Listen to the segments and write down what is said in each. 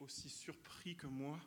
aussi surpris que moi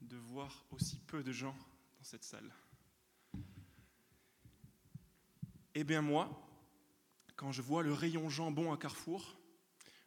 de voir aussi peu de gens dans cette salle Eh bien moi, quand je vois le rayon jambon à Carrefour,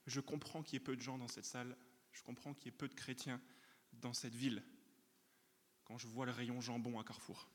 je comprends qu'il y ait peu de gens dans cette salle, je comprends qu'il y ait peu de chrétiens dans cette ville, quand je vois le rayon jambon à Carrefour.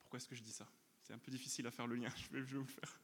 Pourquoi est-ce que je dis ça? C'est un peu difficile à faire le lien, je vais, vous le faire.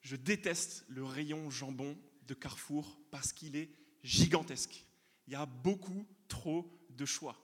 Je déteste le rayon jambon de Carrefour parce qu'il est gigantesque. Il y a beaucoup trop de choix.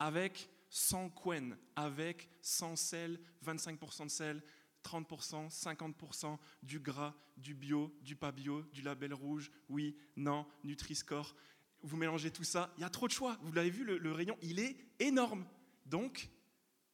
Avec sans quen, avec sans sel, 25% de sel, 30%, 50%, du gras, du bio, du pas bio, du label rouge, oui, non, Nutri-Score. Vous mélangez tout ça, il y a trop de choix. Vous l'avez vu, le, le, rayon, il est énorme. Donc,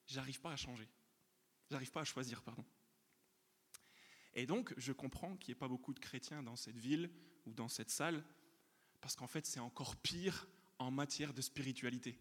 j'arrive pas à changer. J'arrive pas à choisir, pardon. Et donc, je comprends qu'il n'y ait pas beaucoup de chrétiens dans cette ville ou dans cette salle, parce qu'en fait, c'est encore pire en matière de spiritualité.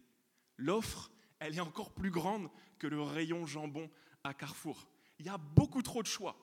L'offre, elle est encore plus grande que le rayon jambon à Carrefour. Il y a beaucoup trop de choix.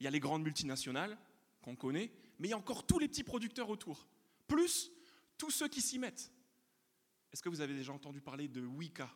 Il y a les grandes multinationales qu'on connaît, mais il y a encore tous les petits producteurs autour, plus tous ceux qui s'y mettent. Est-ce que vous avez déjà entendu parler de Wicca?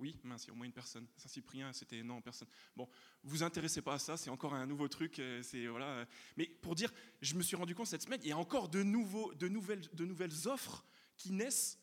Oui, mince, il y a au moins une personne. Saint-Cyprien, c'était non, personne. Bon, vous intéressez pas à ça, c'est encore un nouveau truc. euh, C'est voilà. Mais pour dire, je me suis rendu compte cette semaine, il y a encore de, nouveaux, de, nouvelles, de nouvelles offres qui naissent.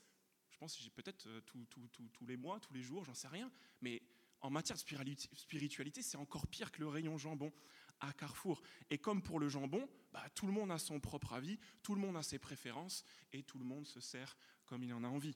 Je pense que j'ai peut-être euh, tous les mois, tous les jours, j'en sais rien. Mais en matière de spiritualité, c'est encore pire que le rayon jambon à Carrefour. Et comme pour le jambon, bah, tout le monde a son propre avis, tout le monde a ses préférences, et tout le monde se sert comme il en a envie.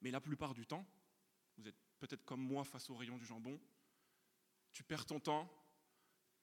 Mais la plupart du temps, vous êtes peut-être comme moi face au rayon du jambon. Tu perds ton temps,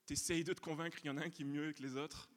tu essayes de te convaincre qu'il y en a un qui est mieux que les autres,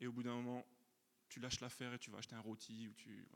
et au bout d'un moment, tu lâches l'affaire et tu vas acheter un rôti ou tu,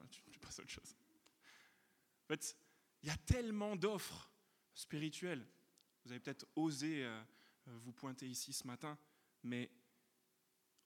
passes à autre chose. En fait, il y a tellement d'offres spirituelles. Vous avez peut-être osé euh, vous pointer ici ce matin, mais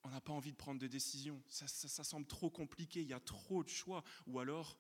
on n'a pas envie de prendre de décision. Ça, ça, ça semble trop compliqué, il y a trop de choix. Ou alors,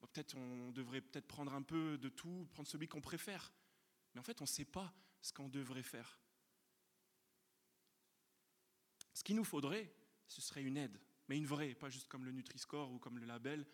peut-être on devrait peut-être prendre un peu de tout, prendre celui qu'on préfère. Mais en fait, on ne sait pas ce qu'on devrait faire. Ce qu'il nous faudrait, ce serait une aide, mais une vraie, pas juste comme le Nutri-Score ou comme le label.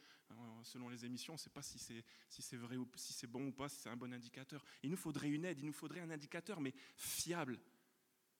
Selon les émissions, on ne sait pas si c'est si c'est vrai ou si c'est bon ou pas, si c'est un bon indicateur. Il nous faudrait une aide, il nous faudrait un indicateur, mais fiable.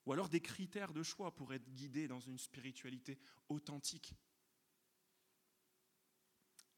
Ou alors des critères de choix pour être guidé dans une spiritualité authentique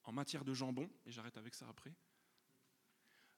en matière de jambon, et j'arrête avec ça après,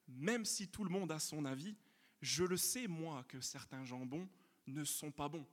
même si tout le monde a son avis, je le sais, moi, que certains jambons ne sont pas bons.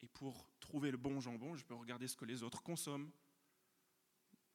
Et pour trouver le bon jambon, je peux regarder ce que les autres consomment,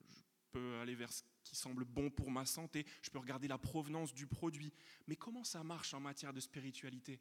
je peux aller vers ce qui semble bon pour ma santé, je peux regarder la provenance du produit. Mais comment ça marche en matière de spiritualité?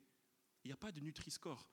Il n'y a pas de Nutri-Score.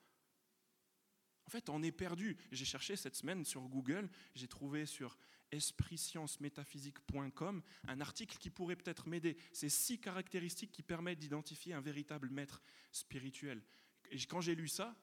En fait, on est perdu. J'ai cherché cette semaine sur Google, j'ai trouvé sur espritsciencemétaphysique.com un article qui pourrait peut-être m'aider. C'est six caractéristiques qui permettent d'identifier un véritable maître spirituel. Et quand j'ai lu ça,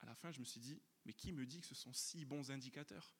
à la fin, je me suis dit, mais qui me dit que ce sont six bons indicateurs?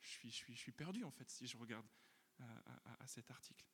Je suis, je, suis, je suis, perdu, en fait, si je regarde à, à cet article.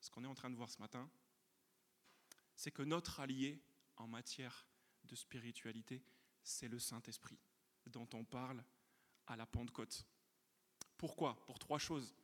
Ce qu'on est en train de voir ce matin, c'est que notre allié en matière de spiritualité, c'est le Saint-Esprit, dont on parle à la Pentecôte. Pourquoi? Pour trois choses.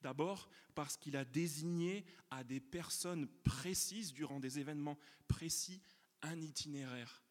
D'abord, parce qu'il a désigné à des personnes précises, durant des événements précis, un itinéraire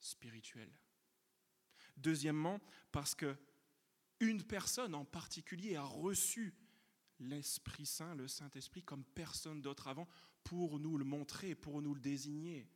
spirituel. Deuxièmement, parce que une personne en particulier a reçu l'Esprit Saint, le Saint-Esprit, comme personne d'autre avant, pour nous le montrer, pour nous le désigner.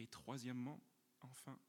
Et troisièmement, enfin,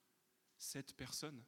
cette personne,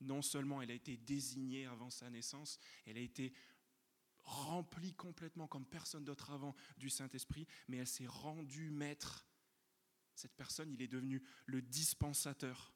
non seulement elle a été désignée avant sa naissance, elle a été remplie complètement comme personne d'autre avant du Saint-Esprit, mais elle s'est rendue maître. Cette personne, il est devenu le dispensateur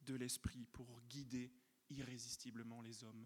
de l'Esprit pour guider irrésistiblement les hommes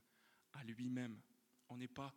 à lui-même. On n'est pas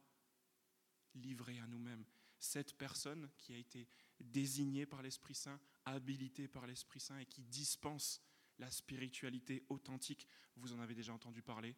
livré à nous-mêmes. Cette personne qui a été désignée par l'Esprit Saint, habilitée par l'Esprit Saint et qui dispense la spiritualité authentique, vous en avez déjà entendu parler.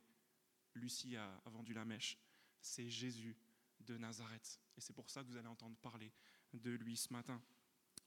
Lucie a, a vendu la mèche. C'est Jésus de Nazareth. Et c'est pour ça que vous allez entendre parler de lui ce matin.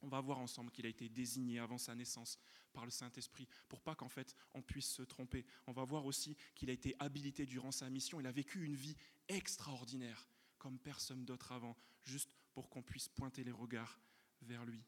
On va voir ensemble qu'il a été désigné avant sa naissance par le Saint-Esprit, pour pas qu'en fait on puisse se tromper. On va voir aussi qu'il a été habilité durant sa mission. Il a vécu une vie extraordinaire, comme personne d'autre avant, juste pour qu'on puisse pointer les regards vers lui.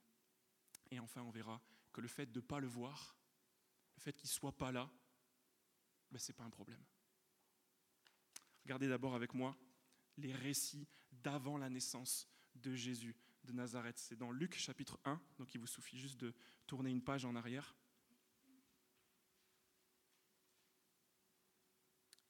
Et enfin, on verra que le fait de ne pas le voir, le fait qu'il ne soit pas là, ben, ce n'est pas un problème. Regardez d'abord avec moi les récits d'avant la naissance de Jésus de Nazareth. C'est dans Luc chapitre 1, donc il vous suffit juste de tourner une page en arrière.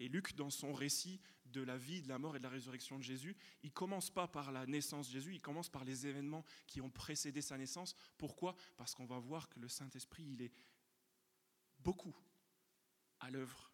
Et Luc, dans son récit de la vie, de la mort et de la résurrection de Jésus, il commence pas par la naissance de Jésus, il commence par les événements qui ont précédé sa naissance. Pourquoi? Parce qu'on va voir que le Saint-Esprit, il est beaucoup à l'œuvre.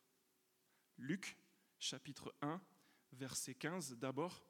Luc, chapitre 1, verset 15, d'abord.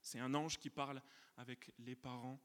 C'est un ange qui parle avec les parents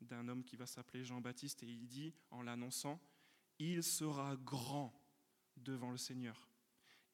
d'un homme qui va s'appeler Jean-Baptiste et il dit, en l'annonçant, Il sera grand devant le Seigneur.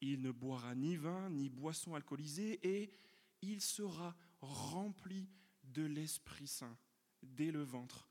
Il ne boira ni vin ni boisson alcoolisée et il sera rempli de l'Esprit Saint dès le ventre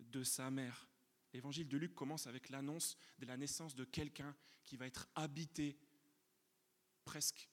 de sa mère. L'évangile de Luc commence avec l'annonce de la naissance de quelqu'un qui va être habité presque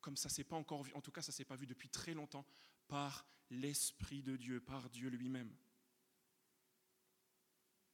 comme ça s'est pas encore vu, en tout cas ça s'est pas vu depuis très longtemps, par l'Esprit de Dieu, par Dieu lui-même.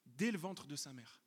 Dès le ventre de sa mère.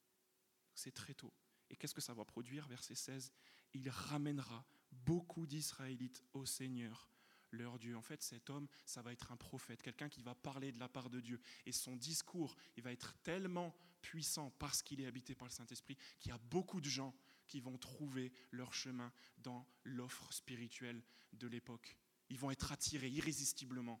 C'est très tôt. Et qu'est-ce que ça va produire? Verset 16. Il ramènera beaucoup d'Israélites au Seigneur leur Dieu. En fait, cet homme, ça va être un prophète, quelqu'un qui va parler de la part de Dieu. Et son discours, il va être tellement puissant parce qu'il est habité par le Saint-Esprit qu'il y a beaucoup de gens qui vont trouver leur chemin dans l'offre spirituelle de l'époque. Ils vont être attirés irrésistiblement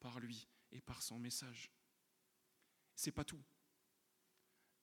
par lui et par son message. C'est pas tout.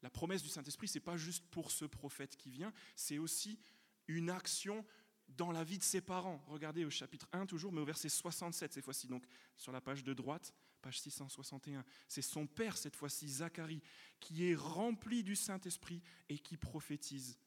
La promesse du Saint-Esprit, c'est pas juste pour ce prophète qui vient, c'est aussi une action dans la vie de ses parents. Regardez au chapitre 1 toujours, mais au verset 67 cette fois-ci, donc sur la page de droite, page 661. C'est son père cette fois-ci, Zacharie, qui est rempli du Saint-Esprit et qui prophétise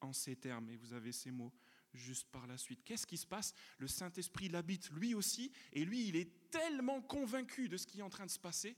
en ces termes. Et vous avez ces mots juste par la suite. Qu'est-ce qui se passe? Le Saint-Esprit l'habite lui aussi, et lui, il est tellement convaincu de ce qui est en train de se passer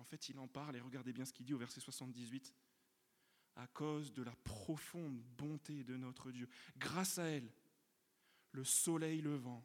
qu'en fait, il en parle. Et regardez bien ce qu'il dit au verset 78 à cause de la profonde bonté de notre Dieu. Grâce à elle, le soleil levant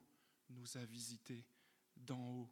nous a visités d'en haut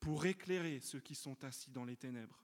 pour éclairer ceux qui sont assis dans les ténèbres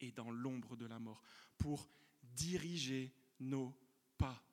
et dans l'ombre de la mort, pour diriger nos pas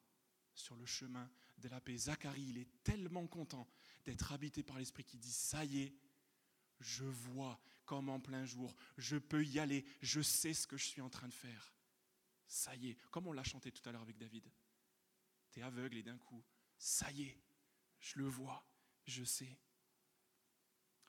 sur le chemin de la paix. Zacharie, il est tellement content d'être habité par l'Esprit qui dit, ça y est, je vois comme en plein jour, je peux y aller, je sais ce que je suis en train de faire ça y est, comme on l'a chanté tout à l'heure avec David. Tu es aveugle et d'un coup, ça y est, je le vois, je sais.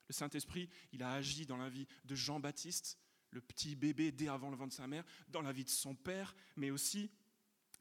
Le Saint-Esprit, il a agi dans la vie de Jean-Baptiste, le petit bébé dès avant le ventre de sa mère, dans la vie de son père, mais aussi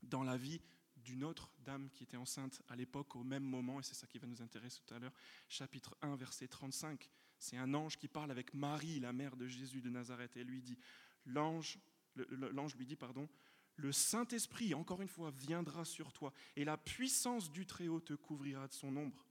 dans la vie d'une autre dame qui était enceinte à l'époque au même moment, et c'est ça qui va nous intéresser tout à l'heure, chapitre 1, verset 35. C'est un ange qui parle avec Marie, la mère de Jésus de Nazareth, et lui dit, l'ange, l'ange lui dit, pardon, le Saint-Esprit, encore une fois, viendra sur toi, et la puissance du Très-Haut te couvrira de son ombre.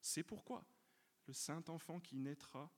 C'est pourquoi le Saint-Enfant qui naîtra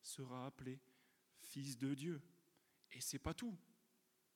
sera appelé Fils de Dieu. Et c'est pas tout.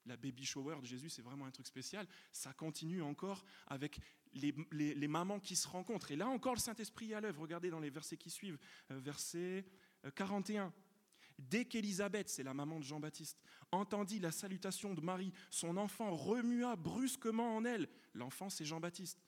La baby shower de Jésus, c'est vraiment un truc spécial. Ça continue encore avec les, mamans qui se rencontrent. Et là encore, le Saint-Esprit est à l'œuvre. Regardez dans les versets qui suivent. Euh, verset 41. Euh, Dès qu'Élisabeth, c'est la maman de Jean-Baptiste, entendit la salutation de Marie, son enfant remua brusquement en elle. L'enfant, c'est Jean-Baptiste.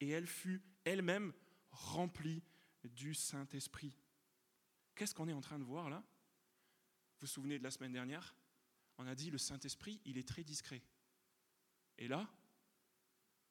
Et elle fut elle-même remplie du Saint-Esprit. Qu'est-ce qu'on est en train de voir là? Vous vous souvenez de la semaine dernière? On a dit le Saint-Esprit, il est très discret. Et là,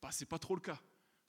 bah, ce n'est pas trop le cas.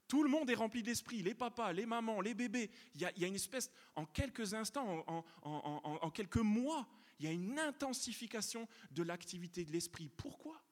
Tout le monde est rempli d'esprit, les papas, les mamans, les bébés. Il y a, une espèce, en quelques instants, en, quelques mois, il y a une intensification de l'activité de l'esprit. Pourquoi?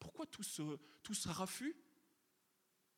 Pourquoi tout ce, tout ce raffut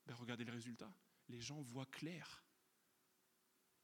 ben, Regardez le résultat. Les gens voient clair.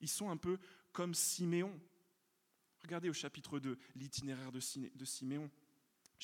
Ils sont un peu comme Siméon. Regardez au chapitre 2, l'itinéraire de Siméon.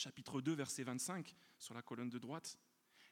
Chapitre 2, verset 25, sur la colonne de droite.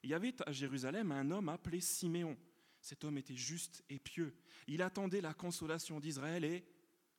Il y avait à Jérusalem un homme appelé Siméon, Cet homme était juste et pieux. Il attendait la consolation d'Israël et,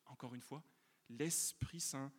encore une fois, l'Esprit Saint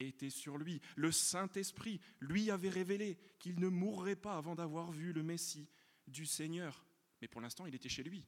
était sur lui. Le Saint-Esprit lui avait révélé qu'il ne mourrait pas avant d'avoir vu le Messie du Seigneur. Mais pour l'instant, il était chez lui.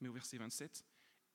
Mais au verset 27,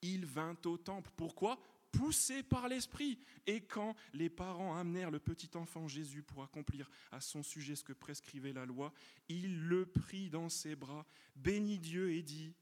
il vint au temple. Pourquoi? Poussé par l'Esprit. Et quand les parents amenèrent le petit enfant Jésus pour accomplir à son sujet ce que prescrivait la loi, il le prit dans ses bras, bénit Dieu et dit,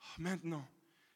oh, Maintenant,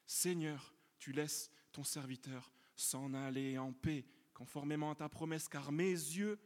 Seigneur, tu laisses ton serviteur s'en aller en paix, conformément à ta promesse, car mes yeux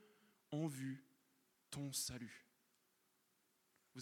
ont vu ton salut. Vous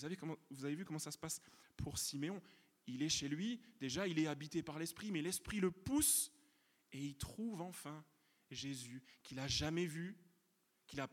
vous avez vu comment ça se passe pour Siméon? Il est chez lui, déjà il est habité par l'Esprit, mais l'Esprit le pousse et il trouve enfin Jésus qu'il n'a jamais vu, qu'il a,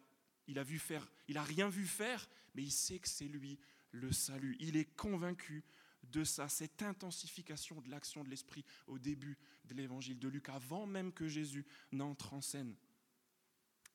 il a vu faire, il rien vu faire, mais il sait que c'est lui le salut. Il est convaincu de ça, cette intensification de l'action de l'Esprit au début de l'évangile de Luc, avant même que Jésus n'entre en scène.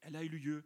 Elle a eu lieu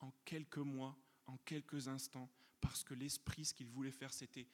en quelques mois, en quelques instants, parce que l'Esprit, ce qu'il voulait faire, c'était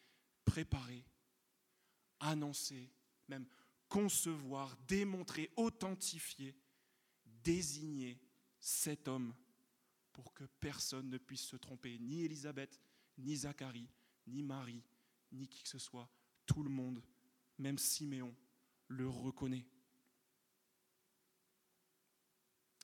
préparer, annoncer, même concevoir, démontrer, authentifier, désigner cet homme pour que personne ne puisse se tromper, ni Élisabeth, ni Zacharie, ni Marie, ni qui que ce soit, tout le monde, même Siméon, le reconnaît.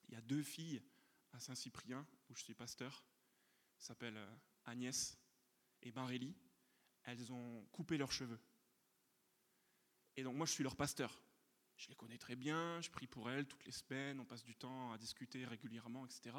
Il y a deux filles à Saint-Cyprien, où je suis pasteur, s'appellent euh, Agnès et Marélie. Elles ont coupé leurs cheveux. Et donc moi, je suis leur pasteur. Je les connais très bien, je prie pour elles toutes les semaines, on passe du temps à discuter régulièrement, etc.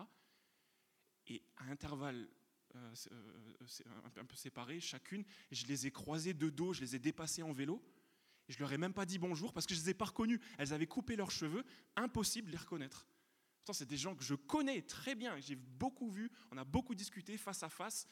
Et à intervalles euh, euh, un peu séparés, chacune, je les ai croisées de dos, je les ai dépassées en vélo, et je leur ai même pas dit bonjour parce que je les ai pas reconnues. Elles avaient coupé leurs cheveux, impossible de les reconnaître. Pourtant, c'est des gens que je connais très bien, j'ai beaucoup vu, on a beaucoup discuté face à face,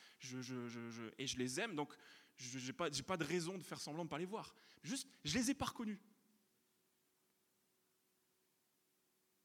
et je les aime, donc je n'ai pas, de raison de faire semblant de ne pas les voir. Juste, je les ai pas reconnus.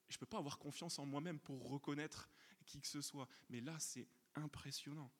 Je ne peux pas avoir confiance en moi-même pour reconnaître qui que ce soit. Mais là, c'est impressionnant.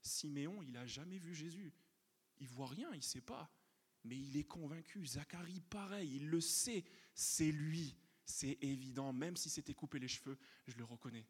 Siméon, il n'a jamais vu Jésus. Il voit rien, il ne sait pas. Mais il est convaincu. Zacharie, pareil, il le sait. C'est lui. C'est évident. Même si c'était coupé les cheveux, je le reconnais.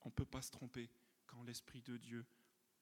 On ne peut pas se tromper quand l'Esprit de Dieu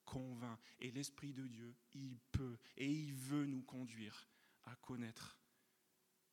convainc. Et l'Esprit de Dieu, il peut et il veut nous conduire à connaître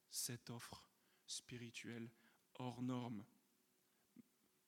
cette offre spirituelle hors norme.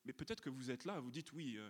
Mais peut-être que vous êtes là, vous dites oui, euh,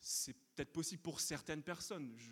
c'est peut-être possible pour certaines personnes, je,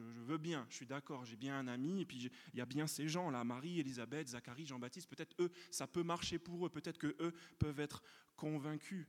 veux bien, je suis d'accord, j'ai bien un ami, et puis il y a bien ces gens-là, Marie, Elisabeth, Zacharie, Jean-Baptiste, peut-être eux, ça peut marcher pour eux, peut-être que eux peuvent être convaincus.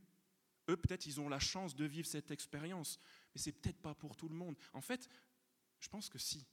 Eux, peut-être, ils ont la chance de vivre cette expérience, mais c'est peut-être pas pour tout le monde. En fait, je pense que si.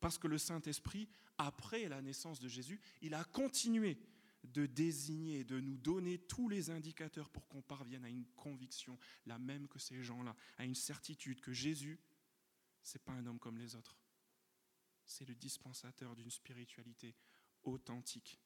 Parce que le Saint-Esprit, après la naissance de Jésus, il a continué de désigner, de nous donner tous les indicateurs pour qu'on parvienne à une conviction, la même que ces gens-là, à une certitude que Jésus, c'est pas un homme comme les autres. C'est le dispensateur d'une spiritualité authentique.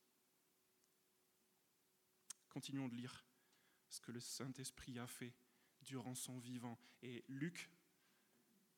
Continuons de lire ce que le Saint-Esprit a fait durant son vivant. Et Luc,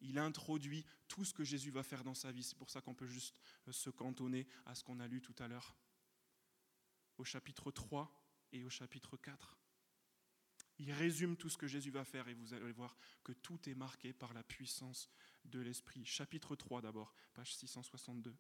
il introduit tout ce que Jésus va faire dans sa vie. C'est pour ça qu'on peut juste euh, se cantonner à ce qu'on a lu tout à l'heure. Au chapitre 3 et au chapitre 4. Il résume tout ce que Jésus va faire et vous allez voir que tout est marqué par la puissance de l'Esprit. Chapitre 3 d'abord, page 662.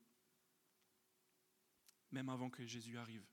Même avant que Jésus arrive,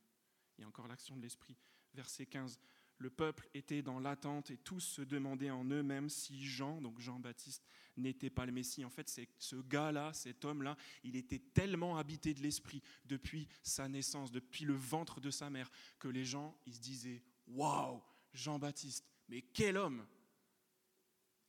il y a encore l'action de l'Esprit. Verset 15. Le peuple était dans l'attente et tous se demandaient en eux-mêmes si Jean, donc Jean-Baptiste, n'était pas le Messie. En fait, ce gars-là, cet homme-là, il était tellement habité de l'esprit depuis sa naissance, depuis le ventre de sa mère, que les gens, ils se disaient Waouh, Jean-Baptiste, mais quel homme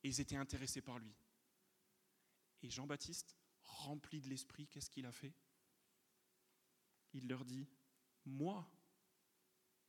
Et ils étaient intéressés par lui. Et Jean-Baptiste, rempli de l'esprit, qu'est-ce qu'il a fait? Il leur dit Moi,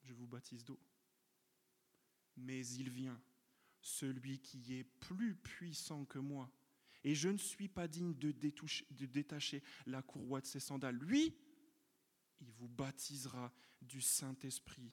je vous baptise d'eau mais il vient, celui qui est plus puissant que moi. Et je ne suis pas digne de, détacher la courroie de ses sandales. Lui, il vous baptisera du Saint-Esprit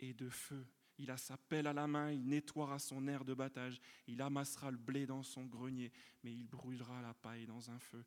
et de feu. Il a sa pelle à la main, il nettoiera son air de battage, il amassera le blé dans son grenier, mais il brûlera la paille dans un feu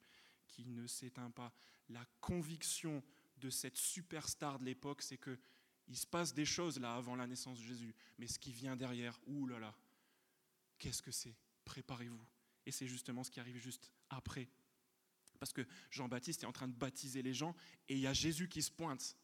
qui ne s'éteint pas. La conviction de cette superstar de l'époque, c'est que il se passe des choses là avant la naissance de Jésus, mais ce qui vient derrière, ouh là là, qu'est-ce que c'est? Préparez-vous. Et c'est justement ce qui arrive juste après. Parce que Jean-Baptiste est en train de baptiser les gens et il y a Jésus qui se pointe.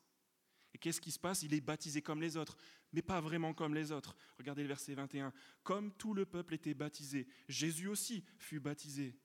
Et qu'est-ce qui se passe? Il est baptisé comme les autres, mais pas vraiment comme les autres. Regardez le verset 21. Comme tout le peuple était baptisé, Jésus aussi fut baptisé.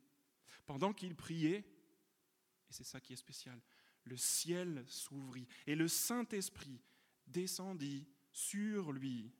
Pendant qu'il priait, et c'est ça qui est spécial, le ciel s'ouvrit et le Saint-Esprit descendit sur lui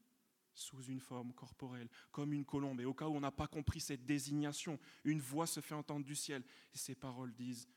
sous une forme corporelle, comme une colombe. Et au cas où on n'a pas compris cette désignation, une voix se fait entendre du ciel. Et ces paroles disent,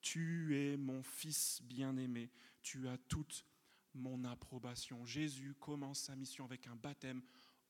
Tu es mon fils bien-aimé, tu as toute mon approbation. Jésus commence sa mission avec un baptême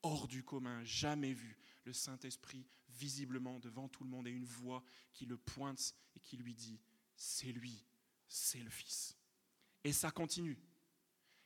hors du commun, jamais vu. Le Saint-Esprit visiblement devant tout le monde et une voix qui le pointe et qui lui dit, C'est lui, c'est le Fils. Et ça continue.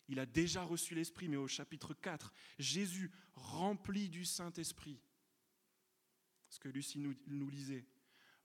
Il a déjà reçu l'Esprit, mais au chapitre 4, Jésus, rempli du Saint-Esprit, ce que Lucie nous, nous lisait,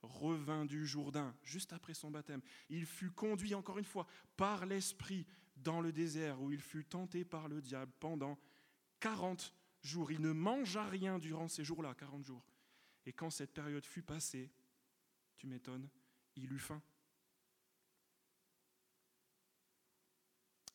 revint du Jourdain, juste après son baptême. Il fut conduit, encore une fois, par l'Esprit dans le désert, où il fut tenté par le diable pendant 40 jours. Il ne mangea rien durant ces jours-là, 40 jours. Et quand cette période fut passée, tu m'étonnes, il eut faim.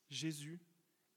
Jésus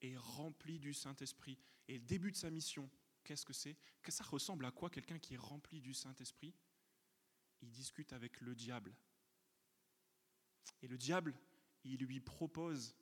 est rempli du Saint-Esprit. Et le début de sa mission, qu'est-ce que c'est? Que ça ressemble à quoi quelqu'un qui est rempli du Saint-Esprit? Il discute avec le diable. Et le diable, il lui propose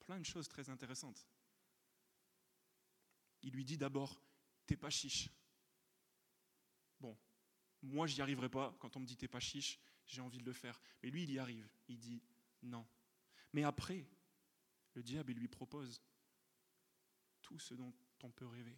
plein de choses très intéressantes. Il lui dit d'abord, t'es pas chiche. Bon, moi j'y arriverai pas. Quand on me dit t'es pas chiche, j'ai envie de le faire. Mais lui, il y arrive. Il dit non. Mais après, le diable lui propose tout ce dont on peut rêver,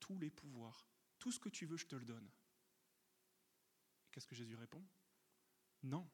tous les pouvoirs, tout ce que tu veux, je te le donne. Qu'est-ce que Jésus répond? Non.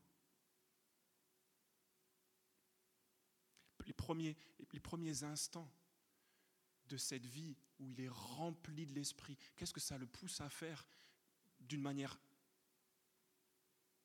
Les premiers instants de cette vie où il est rempli de l'esprit, qu'est-ce que ça le pousse à faire d'une manière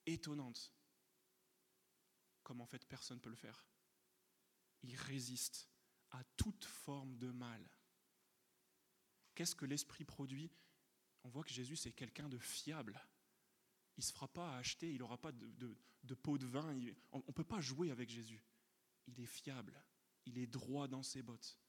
étonnante, comme en fait personne ne peut le faire il résiste à toute forme de mal. Qu'est-ce que l'esprit produit? On voit que Jésus, c'est quelqu'un de fiable. Il ne se fera pas acheter, il n'aura pas de, pot de vin. on ne peut pas jouer avec Jésus. Il est fiable, il est droit dans ses bottes.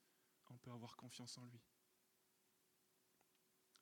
On peut avoir confiance en lui.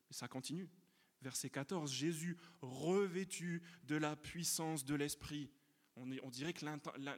Mais ça continue. Verset 14, Jésus revêtu de la puissance de l'Esprit on, dirait que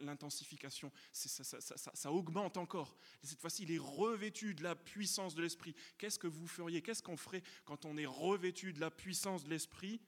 l'intensification, ça, augmente encore. cette fois-ci, il est revêtu de la puissance de l'Esprit. Qu'est-ce que vous feriez? Qu'est-ce qu'on ferait quand on est revêtu de la puissance de l'Esprit?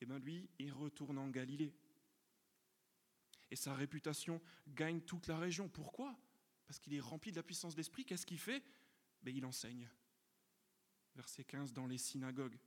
Eh bien, lui, il retourne en Galilée. Et sa réputation gagne toute la région. Pourquoi? Parce qu'il est rempli de la puissance de l'Esprit. Qu'est-ce qu'il fait? Ben, Il enseigne. Verset 15, dans les synagogues.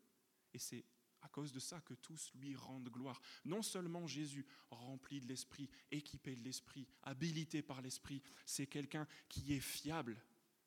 Et c'est à cause de ça que tous lui rendent gloire. Non seulement Jésus, rempli de l'Esprit, équipé de l'Esprit, habilité par l'Esprit, c'est quelqu'un qui est fiable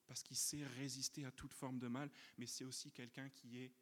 parce qu'il sait résister à toute forme de mal, mais c'est aussi quelqu'un qui est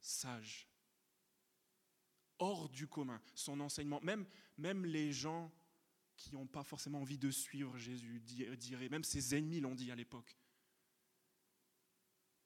sage, hors du commun. Son enseignement, même, même les gens qui n'ont pas forcément envie de suivre Jésus diraient, même ses ennemis l'ont dit à l'époque.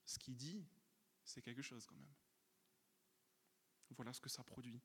Ce qu'il dit, c'est quelque chose quand même. Voilà ce que ça produit.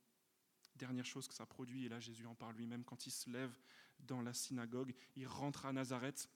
Dernière chose que ça produit, et là Jésus en parle lui-même, quand il se lève dans la synagogue, il rentre à Nazareth,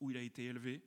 où il a été élevé,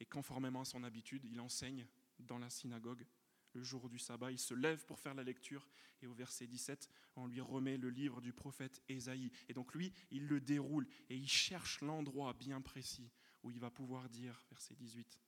et conformément à son habitude, il enseigne dans la synagogue le jour du sabbat. Il se lève pour faire la lecture, et au verset 17, on lui remet le livre du prophète Ésaïe. Et donc lui, il le déroule, et il cherche l'endroit bien précis où il va pouvoir dire, verset 18,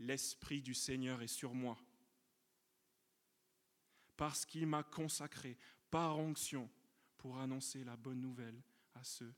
L'Esprit du Seigneur est sur moi parce qu'il m'a consacré par onction pour annoncer la bonne nouvelle à ceux,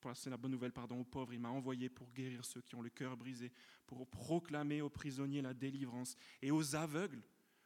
pour la bonne nouvelle aux pauvres. Il m'a envoyé pour guérir ceux qui ont le cœur brisé, pour proclamer aux prisonniers la délivrance et aux aveugles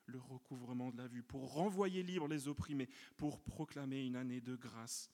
le recouvrement de la vue, pour renvoyer libres les opprimés, pour proclamer une année de grâce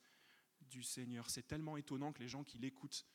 du Seigneur. C'est tellement étonnant que les gens qui l'écoutent,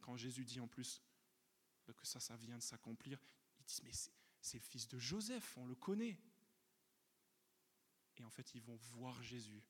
quand Jésus dit en plus, que ça, ça vient de s'accomplir. Ils disent, mais c'est le fils de Joseph, on le connaît. Et en fait, ils vont voir Jésus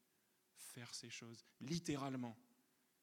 faire ces choses, littéralement.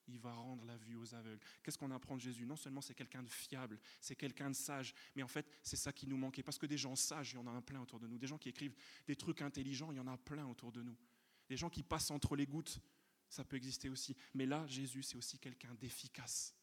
Il va rendre la vue aux aveugles. Qu'est-ce qu'on apprend de Jésus? Non seulement c'est quelqu'un de fiable, c'est quelqu'un de sage, mais en fait, c'est ça qui nous manquait. Parce que des gens sages, il y en a un plein autour de nous. Des gens qui écrivent des trucs intelligents, il y en a plein autour de nous. Des gens qui passent entre les gouttes, ça peut exister aussi. Mais là, Jésus, c'est aussi quelqu'un d'efficace.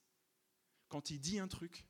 Quand il dit un truc,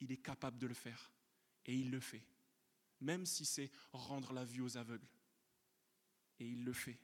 il est capable de le faire. Et il le fait. Même si c'est rendre la vue aux aveugles. Et il le fait.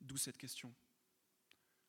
D'où cette question.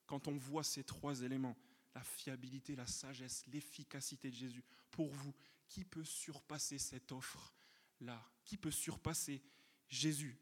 Quand on voit ces trois éléments, la fiabilité, la sagesse, l'efficacité de Jésus, pour vous, qui peut surpasser cette offre-là? Qui peut surpasser Jésus?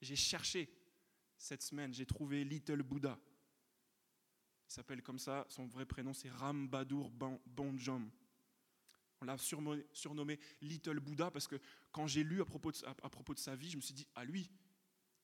J'ai cherché cette semaine, j'ai trouvé Little Buddha. Il s'appelle comme ça, son vrai prénom c'est Ram Badur Bonjom. On l'a surnommé Little Buddha parce que quand j'ai lu à propos, de, sa vie, je me suis dit, ah lui,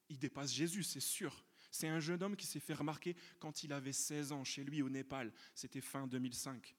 il dépasse Jésus, c'est sûr. C'est un jeune homme qui s'est fait remarquer quand il avait 16 ans chez lui au Népal. C'était fin 2005.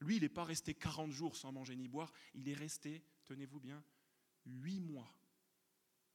Lui, il n'est pas resté 40 jours sans manger ni boire. Il est resté, tenez-vous bien, 8 mois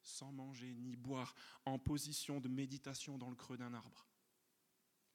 sans manger ni boire, en position de méditation dans le creux d'un arbre.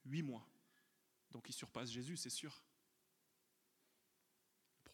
8 mois. Donc il surpasse Jésus, c'est sûr.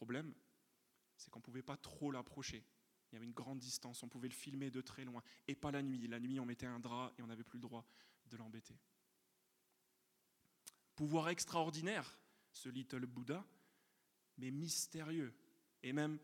Problème, c'est qu'on ne pouvait pas trop l'approcher. Il y avait une grande distance, on pouvait le filmer de très loin. Et pas la nuit. La nuit, on mettait un drap et on n'avait plus le droit de l'embêter. Pouvoir extraordinaire, ce Little Buddha, mais mystérieux et même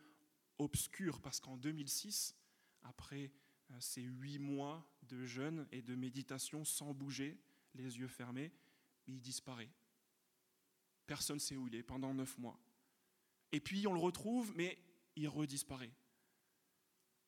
obscur, parce qu'en 2006, après euh, ces huit mois de jeûne et de méditation sans bouger, les yeux fermés, il disparaît. Personne ne sait où il est pendant neuf mois. Et puis on le retrouve, mais il redisparaît.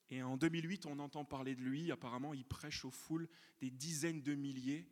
Et en 2008, on entend parler de lui. Apparemment, il prêche aux foules des dizaines de milliers.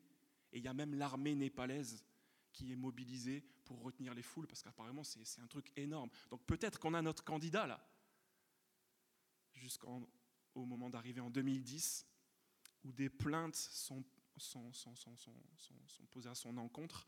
Et il y a même l'armée népalaise qui est mobilisée pour retenir les foules, parce qu'apparemment, c'est un truc énorme. Donc peut-être qu'on a notre candidat là, jusqu'au moment d'arriver en 2010, où des plaintes sont, posées à son encontre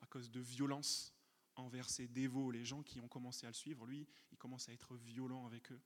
à cause de violences envers ses dévots, les gens qui ont commencé à le suivre. Lui, il commence à être violent avec eux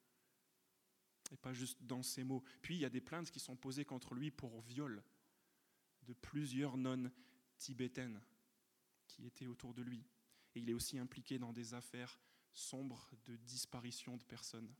et pas juste dans ces mots. Puis il y a des plaintes qui sont posées contre lui pour viol de plusieurs nonnes tibétaines qui étaient autour de lui. Et il est aussi impliqué dans des affaires sombres de disparition de personnes.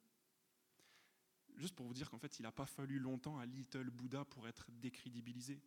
Juste pour vous dire qu'en fait, il n'a pas fallu longtemps à Little Buddha pour être décrédibilisé.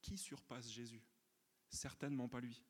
Qui surpasse Jésus? Certainement pas lui.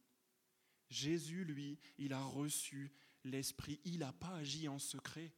Jésus, lui, il a reçu l'Esprit. Il n'a pas agi en secret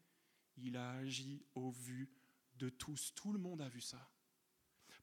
il a agi au vu de tous. Tout le monde a vu ça.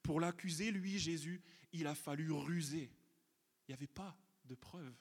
Pour l'accuser, lui, Jésus, il a fallu ruser. Il n'y avait pas de preuves.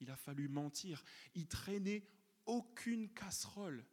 Il a fallu mentir. Il traînait aucune casserole.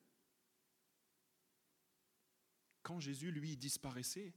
Quand Jésus, lui, disparaissait,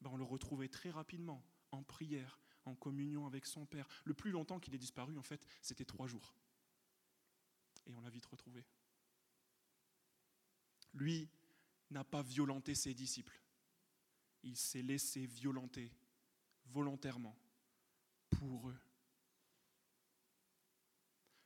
ben on le retrouvait très rapidement en prière, en communion avec son Père. Le plus longtemps qu'il est disparu, en fait, c'était trois jours. Et on l'a vite retrouvé lui n'a pas violenté ses disciples. Il s'est laissé violenter volontairement pour eux.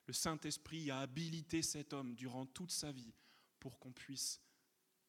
Le Saint-Esprit a habilité cet homme durant toute sa vie pour qu'on puisse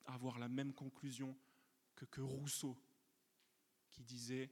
avoir la même conclusion que, que Rousseau, qui disait,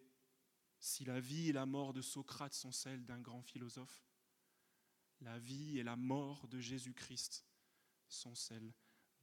si la vie et la mort de Socrate sont celles d'un grand philosophe, la vie et la mort de Jésus-Christ sont celles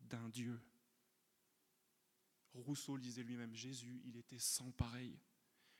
d'un Dieu. Rousseau disait lui-même, Jésus, il était sans pareil.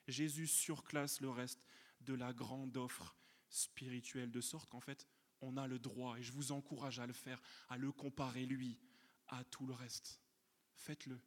Jésus surclasse le reste de la grande offre spirituelle, de sorte qu'en fait, on a le droit, et je vous encourage à le faire, à le comparer, lui, à tout le reste. Faites-le.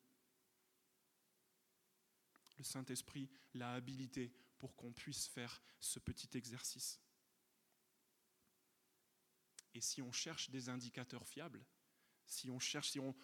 Le Saint-Esprit l'a habilité pour qu'on puisse faire ce petit exercice. Et si on cherche des indicateurs fiables, si on cherche, si on,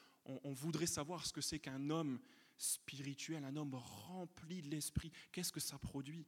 voudrait savoir ce que c'est qu'un homme spirituel, un homme rempli de l'esprit, qu'est-ce que ça produit?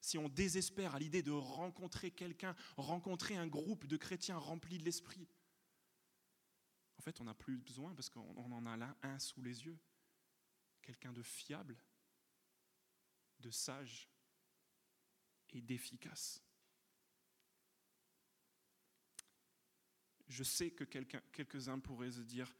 Si on désespère à l'idée de rencontrer quelqu'un, rencontrer un groupe de chrétiens remplis de l'esprit, en fait, on n'a plus besoin parce qu'on en a là un sous les yeux. Quelqu'un de fiable, de sage, et d'efficace. Je sais que quelques-uns pourraient se dire,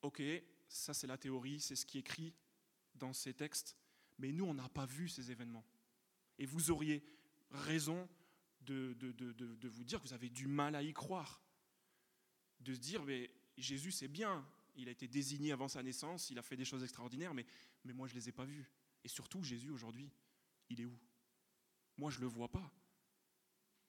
ok, ça c'est la théorie, c'est ce qui est écrit dans ces textes, mais nous on n'a pas vu ces événements. Et vous auriez raison de, de, vous dire que vous avez du mal à y croire, de se dire, mais Jésus c'est bien, il a été désigné avant sa naissance, il a fait des choses extraordinaires, mais, moi je ne les ai pas vues. Et surtout, Jésus aujourd'hui, il est où? Moi je ne le vois pas.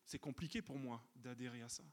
C'est compliqué pour moi d'adhérer à ça.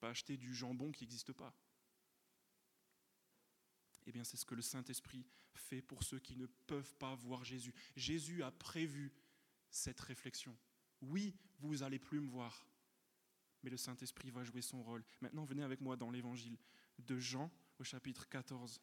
Pas acheter du jambon qui n'existe pas. Eh bien, c'est ce que le Saint-Esprit fait pour ceux qui ne peuvent pas voir Jésus. Jésus a prévu cette réflexion. Oui, vous allez plus me voir, mais le Saint-Esprit va jouer son rôle. Maintenant, venez avec moi dans l'évangile de Jean au chapitre 14,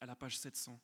à la page 700.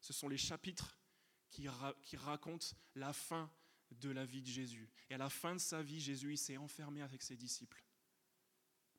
Ce sont les chapitres qui, qui racontent la fin de la vie de Jésus. Et à la fin de sa vie, Jésus s'est enfermé avec ses disciples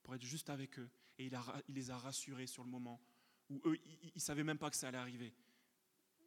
pour être juste avec eux. Et il, il les a rassurés sur le moment où eux, ils ne savaient même pas que ça allait arriver,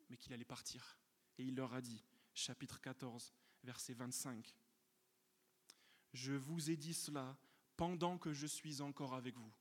mais qu'il allait partir. Et il leur a dit, chapitre 14, verset 25, Je vous ai dit cela pendant que je suis encore avec vous.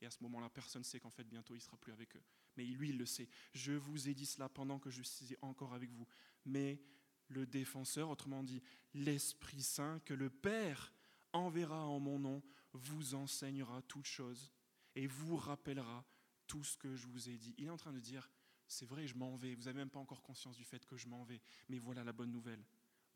Et à ce moment-là, personne ne sait qu'en fait, bientôt, il ne sera plus avec eux. Mais lui, il le sait. Je vous ai dit cela pendant que je suis encore avec vous. Mais le défenseur, autrement dit, l'Esprit Saint, que le Père enverra en mon nom, vous enseignera toutes choses et vous rappellera tout ce que je vous ai dit. Il est en train de dire, c'est vrai, je m'en vais. Vous n'avez même pas encore conscience du fait que je m'en vais. Mais voilà la bonne nouvelle.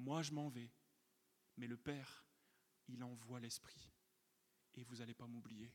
Moi, je m'en vais. Mais le Père, il envoie l'Esprit. Et vous n'allez pas m'oublier.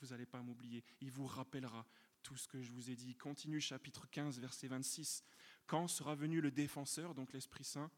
Vous n'allez pas m'oublier. Il vous rappellera tout ce que je vous ai dit. Continue chapitre 15, verset 26. Quand sera venu le défenseur, donc l'Esprit Saint,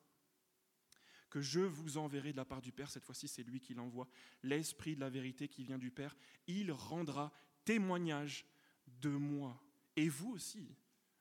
que je vous enverrai de la part du Père, cette fois-ci c'est lui qui l'envoie, l'Esprit de la vérité qui vient du Père, il rendra témoignage de moi. Et vous aussi,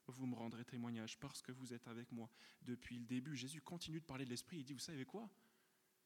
vous me rendrez témoignage parce que vous êtes avec moi depuis le début. Jésus continue de parler de l'Esprit, il dit, vous savez quoi?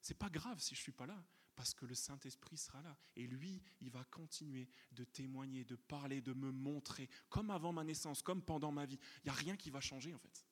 C'est pas grave si je suis pas là, parce que le Saint-Esprit sera là. Et lui, il va continuer de témoigner, de parler, de me montrer, comme avant ma naissance, comme pendant ma vie. Il n'y a rien qui va changer en fait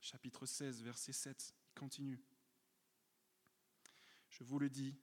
chapitre 16, verset 7. Il continue. Je vous le dis,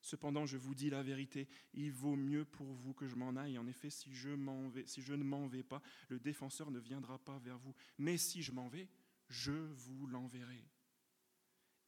cependant je vous dis la vérité, il vaut mieux pour vous que je m'en aille. En effet, si je ne m'en vais pas, le défenseur ne viendra pas vers vous. Mais si je m'en vais, je vous l'enverrai.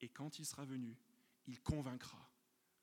Et quand il sera venu, il convaincra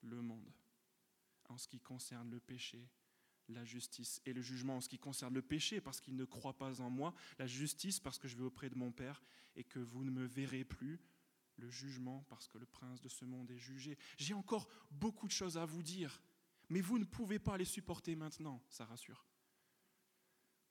le monde en ce qui concerne le péché, la justice et le jugement en ce qui concerne le péché parce qu'il ne croit pas en moi, la justice parce que je vais auprès de mon Père et que vous ne me verrez plus, le jugement parce que le prince de ce monde est jugé. J'ai encore beaucoup de choses à vous dire, mais vous ne pouvez pas les supporter maintenant, ça rassure.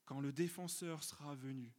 Quand le défenseur sera venu,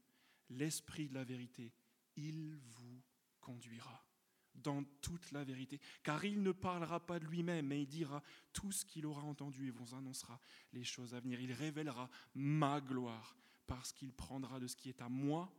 l'Esprit de la vérité, il vous conduira dans toute la vérité, car il ne parlera pas de lui-même, mais il dira tout ce qu'il aura entendu et vous annoncera les choses à venir. Il révélera ma gloire, parce qu'il prendra de ce qui est à moi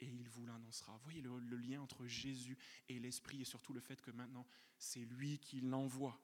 et il vous l'annoncera. Voyez le, le, lien entre Jésus et l'Esprit et surtout le fait que maintenant c'est lui qui l'envoie.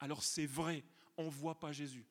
Alors c'est vrai, on ne voit pas Jésus.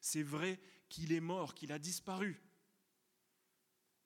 C'est vrai qu'il est mort, qu'il a disparu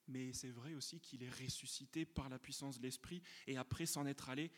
mais c'est vrai aussi qu'il est ressuscité par la puissance de l'Esprit, et après s'en être allé,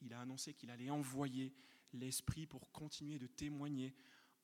il a annoncé qu'il allait envoyer l'Esprit pour continuer de témoigner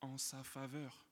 en sa faveur.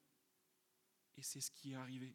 Et c'est ce qui est arrivé.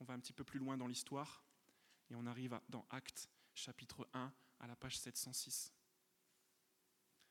On va un petit peu plus loin dans l'histoire, et on arrive dans Actes chapitre 1 à la page 706.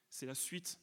C'est la suite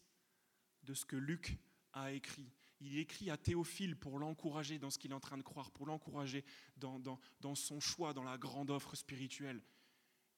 de ce que Luc a écrit il écrit à Théophile pour l'encourager dans ce qu'il est en train de croire, pour l'encourager dans, son choix, dans la grande offre spirituelle.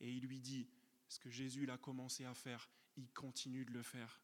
Et il lui dit, ce que Jésus a commencé à faire, il continue de le faire.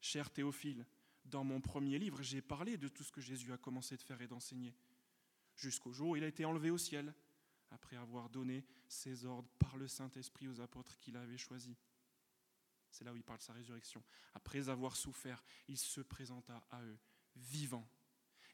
Cher Théophile, dans mon premier livre, j'ai parlé de tout ce que Jésus a commencé de faire et d'enseigner, jusqu'au jour où il a été enlevé au ciel, après avoir donné ses ordres par le Saint-Esprit aux apôtres qu'il avait choisis. C'est là où il parle de sa résurrection. Après avoir souffert, il se présenta à eux vivant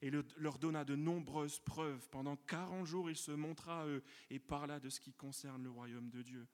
et leur donna de nombreuses preuves. Pendant quarante jours, il se montra à eux et parla de ce qui concerne le royaume de Dieu.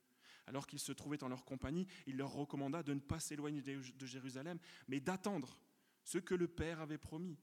Alors qu'ils se trouvaient en leur compagnie, il leur recommanda de ne pas s'éloigner de Jérusalem, mais d'attendre ce que le Père avait promis.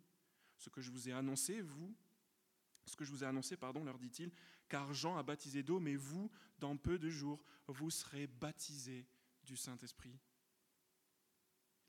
Ce que je vous ai annoncé, vous, ce que je vous ai annoncé, pardon, leur dit-il, car Jean a baptisé d'eau, mais vous, dans peu de jours, vous serez baptisés du Saint-Esprit.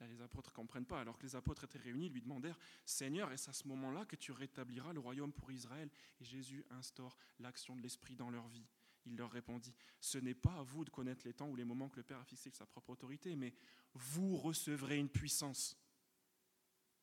Les apôtres ne comprennent pas. Alors que les apôtres étaient réunis, ils lui demandèrent Seigneur, est-ce à ce moment-là que tu rétabliras le royaume pour Israël? Et Jésus instaure l'action de l'Esprit dans leur vie. Il leur répondit Ce n'est pas à vous de connaître les temps ou les moments que le Père a fixés avec sa propre autorité, mais vous recevrez une puissance.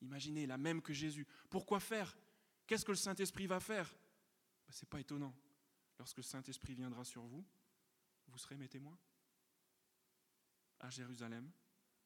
Imaginez, la même que Jésus. Pourquoi faire? Qu'est-ce que le Saint-Esprit va faire? Ben, Ce n'est pas étonnant. Lorsque le Saint-Esprit viendra sur vous, vous serez mes témoins. À Jérusalem,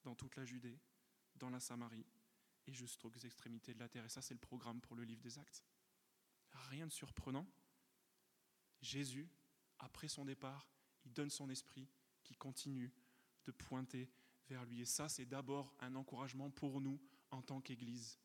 dans toute la Judée, dans la Samarie et jusqu'aux extrémités de la terre. Et ça, c'est le programme pour le livre des Actes. Rien de surprenant. Jésus, après son départ, il donne son esprit qui continue de pointer vers lui. Et ça, c'est d'abord un encouragement pour nous en tant qu'Église.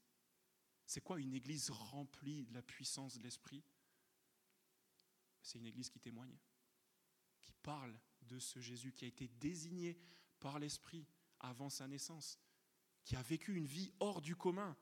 C'est quoi une Église remplie de la puissance de l'Esprit? C'est une Église qui témoigne, qui parle de ce Jésus qui a été désigné par l'Esprit avant sa naissance, qui a vécu une vie hors du commun.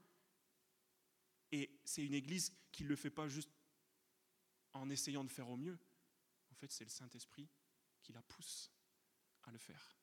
Et c'est une Église qui ne le fait pas juste en essayant de faire au mieux. En fait, c'est le Saint-Esprit qui la pousse à le faire.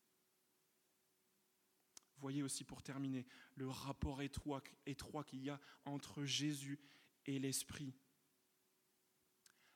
Voyez aussi pour terminer le rapport étroit, étroit qu'il y a entre Jésus et l'Esprit.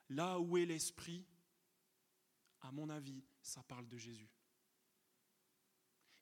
Là où est l'Esprit, à mon avis, ça parle de Jésus.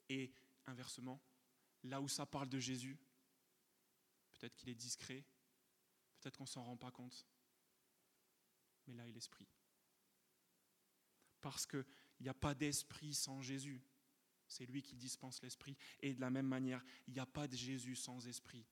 Et inversement, là où ça parle de Jésus, peut-être qu'il est discret, peut-être qu'on ne s'en rend pas compte, mais là est l'esprit. Parce qu'il n'y a pas d'esprit sans Jésus. C'est lui qui dispense l'esprit. Et de la même manière, il n'y a pas de Jésus sans esprit.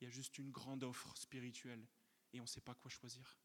Il y a juste une grande offre spirituelle et on ne sait pas quoi choisir.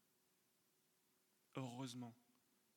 Heureusement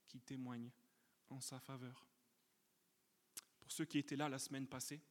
qu'il témoigne en sa faveur pour ceux qui étaient là la semaine passée.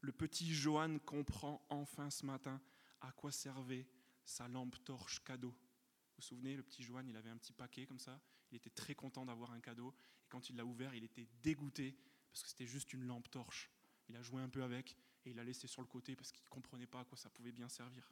Le petit Johan comprend enfin ce matin à quoi servait sa lampe torche cadeau. Vous vous souvenez, le petit Johan, il avait un petit paquet comme ça. Il était très content d'avoir un cadeau. Et quand il l'a ouvert, il était dégoûté parce que c'était juste une lampe torche. Il a joué un peu avec et il l'a laissé sur le côté parce qu'il ne comprenait pas à quoi ça pouvait bien servir.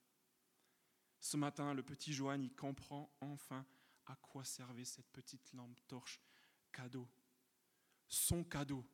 Ce matin, le petit Johan, il comprend enfin à quoi servait cette petite lampe torche cadeau son cadeau.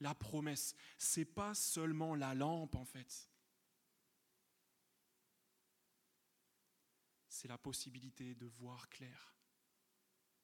La promesse, c'est pas seulement la lampe en fait. C'est la possibilité de voir clair.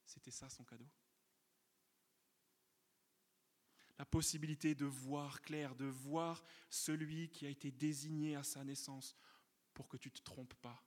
C'était ça son cadeau. La possibilité de voir clair, de voir celui qui a été désigné à sa naissance pour que tu ne te trompes pas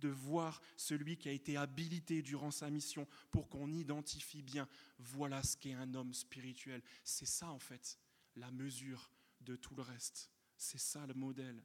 de voir celui qui a été habilité durant sa mission pour qu'on identifie bien, voilà ce qu'est un homme spirituel. C'est ça en fait la mesure de tout le reste. C'est ça le modèle,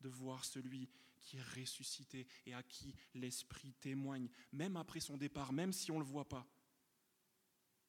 de voir celui qui est ressuscité et à qui l'Esprit témoigne, même après son départ, même si on ne le voit pas.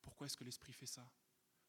Pourquoi est-ce que l'Esprit fait ça?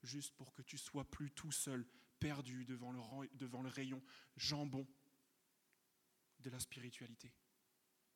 Juste pour que tu sois plus tout seul, perdu devant le, devant le rayon jambon de la spiritualité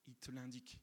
il te l'indique.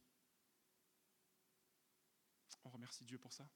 On remercie Dieu pour ça.